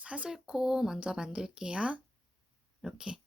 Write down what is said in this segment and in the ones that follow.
사슬코 먼저 만들게요. 이렇게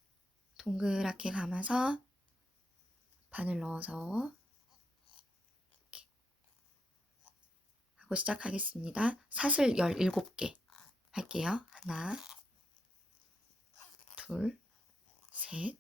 동그랗게 감아서 바늘 넣어서 이렇게 하고 시작하겠습니다. 사슬 17개 할게요. 하나, 둘, 셋,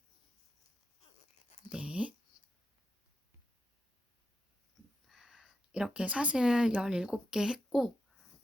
넷. 이렇게 사슬 17개 했고,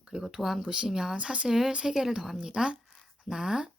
그리고 도안 보시면 사슬 3개를 더합니다. 하나,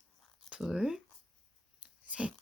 둘, 셋.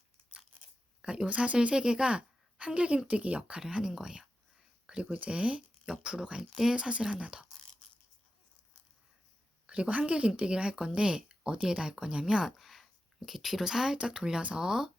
그러니까 요 사슬 3개가 한길긴뜨기 역할을 하는 거예요. 그리고 이제 옆으로 갈 때 사슬 하나 더. 그리고 한길긴뜨기를 할 건데 어디에다 할 거냐면 이렇게 뒤로 살짝 돌려서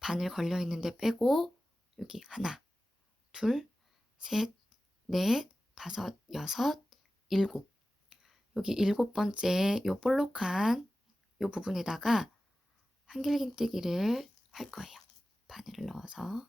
바늘 걸려 있는데 빼고 여기 하나, 둘, 셋, 넷, 다섯, 여섯, 일곱. 여기 일곱 번째 요 볼록한 요 부분에다가 한길긴뜨기를 할 거예요. 바늘을 넣어서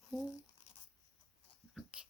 하고 이렇게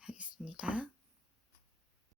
하겠습니다.